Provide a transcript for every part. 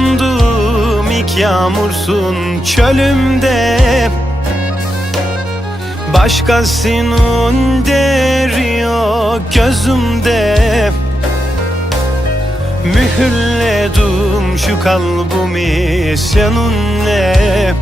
Islandım ilk yağmursun çölümde. Başkasının deri yok gözümde. Mühürledim şu kalbimi seninle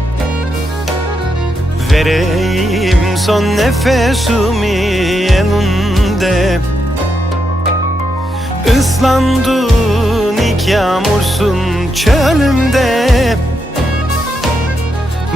Vereyim son nefesimi elinde Islandın ilk yağmursun çölümde.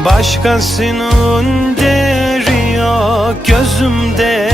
Başkasının deri yok gözümde.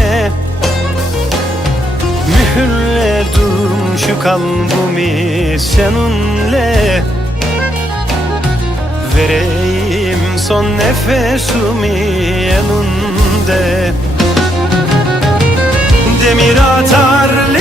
Mühürledim şu kalbimi seninle. Vereyim son nefesimi elinde. Demir atar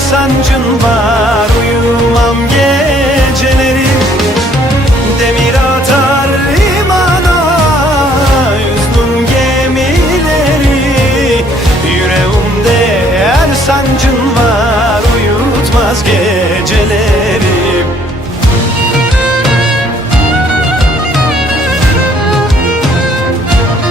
sancın var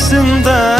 kapısında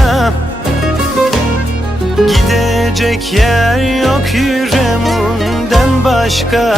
Gidecek yer yok yüreğimden başka.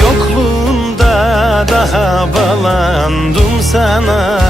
Yokluğunda daha bağlandım sana.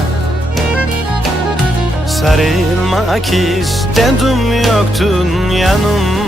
Sarılmak istedim yoktun yanımda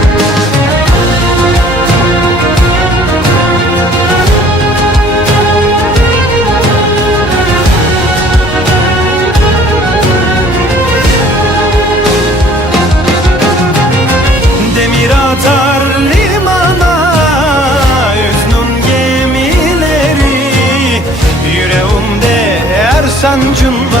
gemileri